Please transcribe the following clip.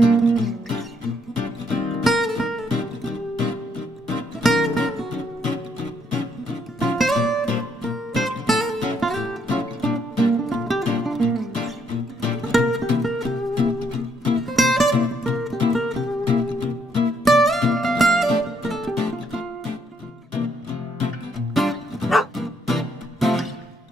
Mm-hmm.